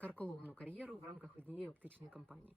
карколомну кар'єру в рамках однієї оптичної компанії.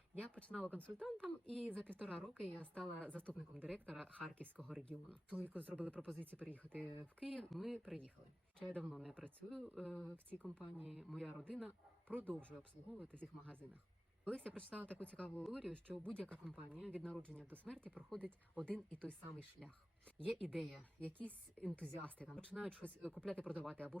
Я починала консультантом, і за півтора роки я стала заступником директора Харківського регіону. Чоловіку зробили пропозицію переїхати в Київ. Ми приїхали. Ще я давно не працюю е, в цій компанії. Моя родина продовжує обслуговувати цих магазинах. Колись я прочитала таку цікаву теорію, що будь-яка компанія від народження до смерті проходить один і той самий шлях. Є ідея, якісь ентузіасти там починають щось купляти, продавати або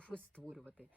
щось створювати.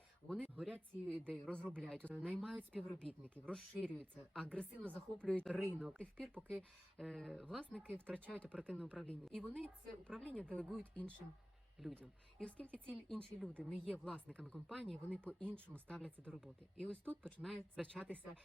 Цією ідеєю, розробляють, наймають співробітників, розширюються, агресивно захоплюють ринок тих пір, поки е, власники втрачають оперативне управління, і вони це управління делегують іншим. Людям, і оскільки ці інші люди не є власниками компанії, вони по-іншому ставляться до роботи. І ось тут починає втрачатися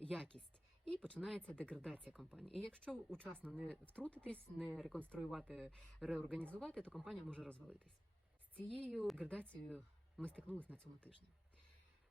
якість і починається деградація компанії. І якщо учасно не втрутитись, не реконструювати, реорганізувати, то компанія може розвалитись. З цією деградацією ми стикнулися на цьому тижні.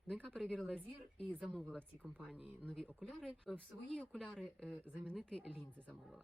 Донька перевірила зір і замовила в цій компанії нові окуляри. В свої окуляри е, замінити лінзи замовила.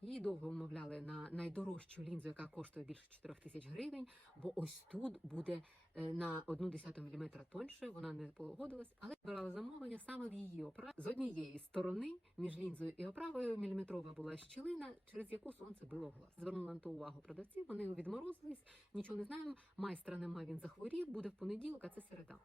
Її довго умовляли на найдорожчу лінзу, яка коштує більше 4 тисяч гривень, бо ось тут буде е, на 1,1 мм тоньше. Вона не погодилась, але брала замовлення саме в її оправі. З однієї сторони між лінзою і оправою міліметрова була щілина, через яку сонце било в глаз. Звернула на то увагу продавців. Вони відморозились, нічого не знаємо. Майстра немає, він захворів, буде в понеділок, а це середа.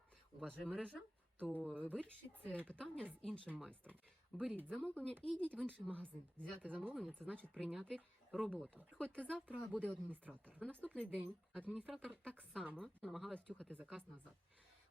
Вас же мережа. То вирішіть це питання з іншим майстром. Беріть замовлення і йдіть в інший магазин. Взяти замовлення це значить прийняти роботу. Приходьте завтра, буде адміністратор. На наступний день адміністратор так само намагалась тюхати заказ назад.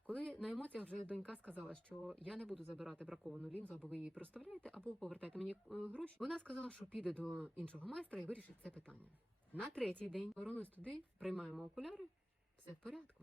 Коли на емоціях вже донька сказала, що я не буду забирати браковану лінзу, або ви її проставляєте, або повертайте мені е, гроші. Вона сказала, що піде до іншого майстра і вирішить це питання. На третій день повернусь туди, приймаємо окуляри, все в порядку.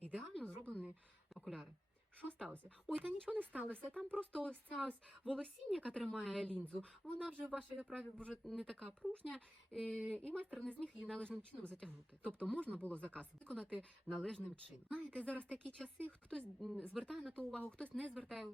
Ідеально зроблені окуляри. Що сталося? Ой, та нічого не сталося. Там просто ось ця ось волосіння, яка тримає лінзу, вона вже в вашій оправі вже не така пружня, е, і майстер не зміг її належним чином затягнути. Тобто можна було заказ виконати належним чином. Знаєте, зараз такі часи, хтось звертає на то увагу, хтось не звертає.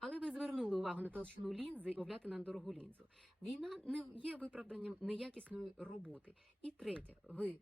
Але ви звернули увагу на толщину лінзи і мовляти на дорогу лінзу. Війна не є виправданням неякісної роботи. І третє, ви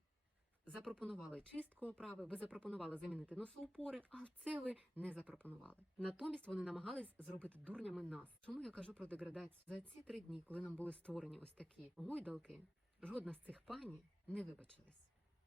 запропонували чистку оправи, ви запропонували замінити носоупори, а це ви не запропонували. Натомість вони намагались зробити дурнями нас. Чому я кажу про деградацію? За ці три дні, коли нам були створені ось такі гойдалки, жодна з цих пані не вибачилась.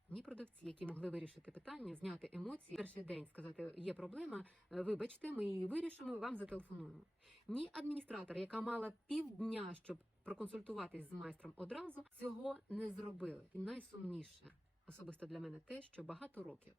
Ні продавці, які могли вирішити питання, зняти емоції перший день, сказати, є проблема, е, вибачте, ми її вирішимо, вам зателефонуємо. Ні адміністратор, яка мала півдня, щоб проконсультуватись з майстром одразу, цього не зробили. І найсумніше особисто для мене те, що багато років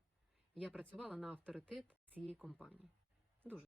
я працювала на авторитет цієї компанії.